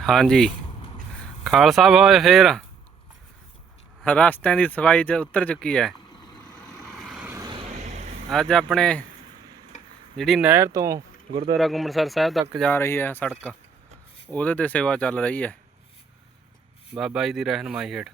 ਹਾਂਜੀ। ਖਾਲਸਾ ਹੋਏ ਫੇਰ। ਰਸਤਿਆਂ ਦੀ ਸਫ਼ਾਈ ਚ ਉਤਰ ਚੁੱਕੀ ਹੈ ਅੱਜ ਆਪਣੇ ਜਿਹੜੀ ਨਹਿਰ ਤੋਂ ਗੁਰਦੁਆਰਾ ਗੁੰਮਣਸਰ ਸਾਹਿਬ ਤੱਕ ਜਾ ਰਹੀ ਹੈ ਸੜਕ, ਉਹਦੇ ਤੇ ਸੇਵਾ ਚੱਲ ਰਹੀ ਹੈ ਬਾਬਾ ਜੀ ਦੀ ਰਹਿਨਮਾਈ ਹੇਠ।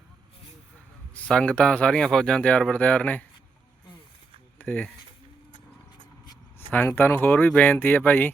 ਸੰਗਤਾਂ ਸਾਰੀਆਂ ਫੌਜਾਂ ਤਿਆਰ ਬਰ ਤਿਆਰ ਨੇ। ਤੇ ਸੰਗਤਾਂ ਨੂੰ ਹੋਰ ਵੀ ਬੇਨਤੀ ਹੈ ਭਾਈ।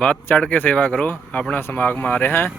ਵੱਧ ਚੜ ਕੇ ਸੇਵਾ ਕਰੋ, ਆਪਣਾ ਸਮਾਗਮ ਆ ਰਿਹਾ ਹੈ।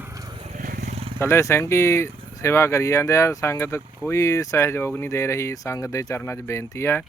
ਕੱਲੇ ਸਿੰਘ ਹੀ ਸੇਵਾ ਕਰੀ ਜਾਂਦੇ ਆ, ਸੰਗਤ ਕੋਈ ਸਹਿਯੋਗ ਨਹੀਂ ਦੇ ਰਹੀ, ਸੰਗਤ ਦੇ ਚਰਨਾਂ 'ਚ ਬੇਨਤੀ ਹੈ।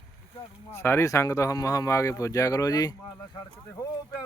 ਸਾਰੀ ਸੰਗਤ ਹਮ ਹਮ ਆ ਕੇ ਪੁੱਜਿਆ ਕਰੋ ਜੀ।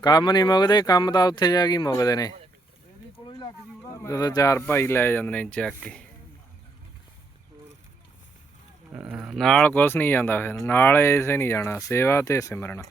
ਕੰਮ ਨਹੀਂ ਮੁੱਕਦੇ, ਕੰਮ ਤਾਂ ਉੱਥੇ ਜਾ ਕੇ ਹੀ ਮੁੱਕਦੇ ਨੇ। ਜਦੋਂ ਚਾਰ ਭਾਈ ਲੈ ਜਾਂਦੇ ਨੇ ਚੱਕ ਕੇ। ਨਾਲ ਕੁਛ ਨਹੀਂ ਜਾਂਦਾ ਫਿਰ, ਨਾਲ ਇਸੇ ਨਹੀਂ ਜਾਣਾ, ਸੇਵਾ ਤੇ ਸਿਮਰਨ।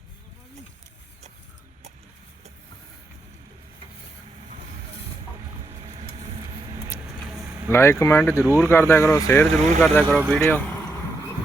ਲਾਈਕ ਕਮੈਂਟ ਜ਼ਰੂਰ ਕਰਦਿਆ ਕਰੋ ਸ਼ੇਅਰ ਜ਼ਰੂਰ ਕਰਦਿਆ ਕਰੋ ਵੀਡੀਓ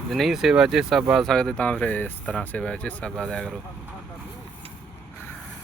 ਜੇ ਨਹੀਂ ਸੇਵਾ 'ਚ ਹਿੱਸਾ ਪਾ ਸਕਦੇ ਤਾਂ ਫਿਰ ਇਸ ਤਰ੍ਹਾਂ ਸੇਵਾ 'ਚ ਹਿੱਸਾ ਪਾ ਦਿਆ ਕਰੋ।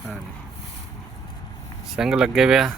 ਹਾਂਜੀ। ਸਿੰਘ ਲੱਗੇ ਪਿਆ।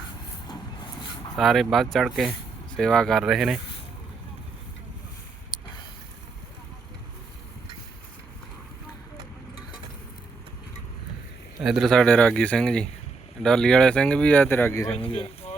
ਸਾਰੇ ਵੱਧ ਚੜ ਕੇ ਸੇਵਾ ਕਰ ਰਹੇ ਨੇ। ਇਧਰ ਸਾਡੇ ਰਾਗੀ ਸਿੰਘ ਜੀ। ਡਾਲੀ ਵਾਲੇ ਸਿੰਘ ਵੀ ਆ ਤੇ ਰਾਗੀ ਸਿੰਘ ਵੀ ਆ।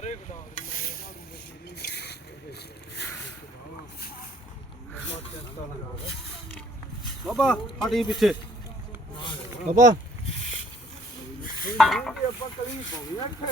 ਬਾਬਾ, ਹਟੀ ਪਿੱਛੇ। ਬਾਬਾ। ਆਪਾਂ ਕਲੀ ਪਾਉਣੀ ਆ ਇੱਥੇ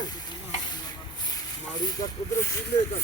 ਮਾੜੀ ਦਾ ਕੁਦਰ ਫੁੱਲੇ ਤੱਕ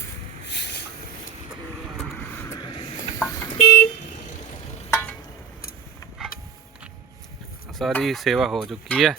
ਸਾਰੀ ਸੇਵਾ ਹੋ ਚੁੱਕੀ ਹੈ।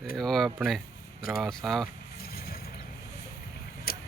ਤੇ ਉਹ ਆਪਣੇ ਦਰਬਾਰ ਸਾਹਿਬ,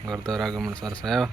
ਗੁਰਦੁਆਰਾ ਗਮਨਸਰ ਸਾਹਿਬ।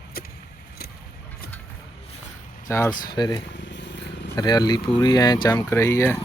ਚਾਰ ਸਫੇਰੇ ਹਰਿਆਲੀ ਪੂਰੀ ਐ ਚਮਕ ਰਹੀ ਹੈ।